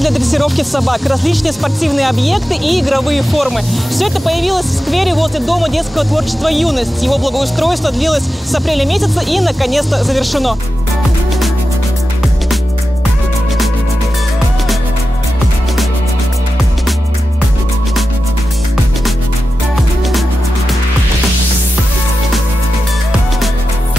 для дрессировки собак, различные спортивные объекты и игровые формы. Все это появилось в сквере возле Дома детского творчества «Юность». Его благоустройство длилось с апреля месяца и, наконец-то, завершено.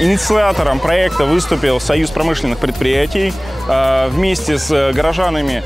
Инициатором проекта выступил Союз промышленных предприятий. А, вместе с э, горожанами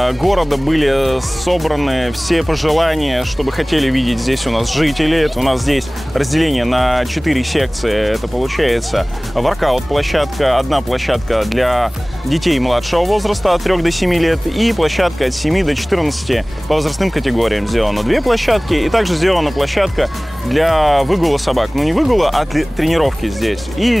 города были собраны все пожелания, чтобы хотели видеть здесь у нас жители. У нас здесь разделение на четыре секции. Это получается воркаут-площадка, одна площадка для детей младшего возраста от 3 до 7 лет и площадка от 7 до 14 по возрастным категориям сделано. Две площадки и также сделана площадка для выгула собак. Ну не выгула, а тренировки здесь. И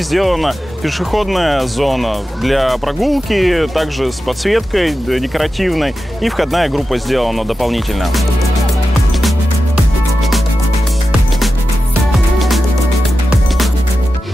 сделана пешеходная зона для прогулки, также с подсветкой декоративной. И входная группа сделана дополнительно.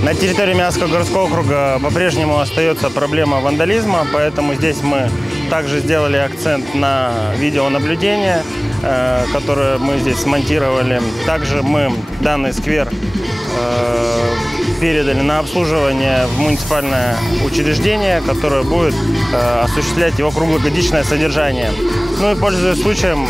На территории Миасского городского округа по-прежнему остается проблема вандализма, поэтому здесь мы также сделали акцент на видеонаблюдение, э, которое мы здесь смонтировали. Также мы данный сквер э, передали на обслуживание в муниципальное учреждение, которое будет э, осуществлять его круглогодичное содержание. Ну и пользуясь случаем,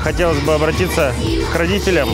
хотелось бы обратиться к родителям,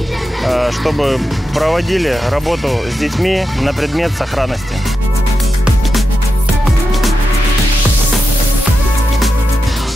чтобы проводили работу с детьми на предмет сохранности.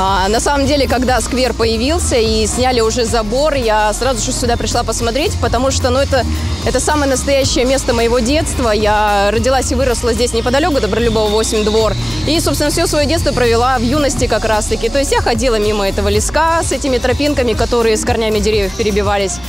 А, на самом деле, когда сквер появился и сняли уже забор, я сразу же сюда пришла посмотреть, потому что ну, это, это самое настоящее место моего детства. Я родилась и выросла здесь неподалеку, Добролюбова 8 двор. И, собственно, все свое детство провела в юности как раз-таки. То есть я ходила мимо этого леска с этими тропинками, которые с корнями деревьев перебивались.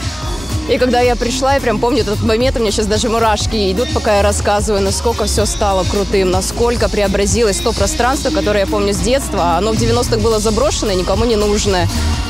И когда я пришла, я прям помню этот момент, у меня сейчас даже мурашки идут, пока я рассказываю, насколько все стало крутым, насколько преобразилось то пространство, которое я помню с детства. Оно в 90-х было заброшенное, никому не нужное.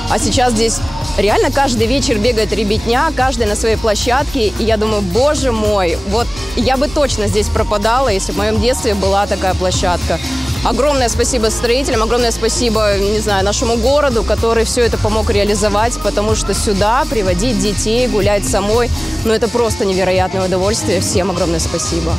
А сейчас здесь реально каждый вечер бегает ребятня, каждый на своей площадке. И я думаю, боже мой, вот я бы точно здесь пропадала, если в моем детстве была такая площадка. Огромное спасибо строителям, огромное спасибо, не знаю, нашему городу, который все это помог реализовать, потому что сюда приводить детей, гулять самой, ну это просто невероятное удовольствие. Всем огромное спасибо.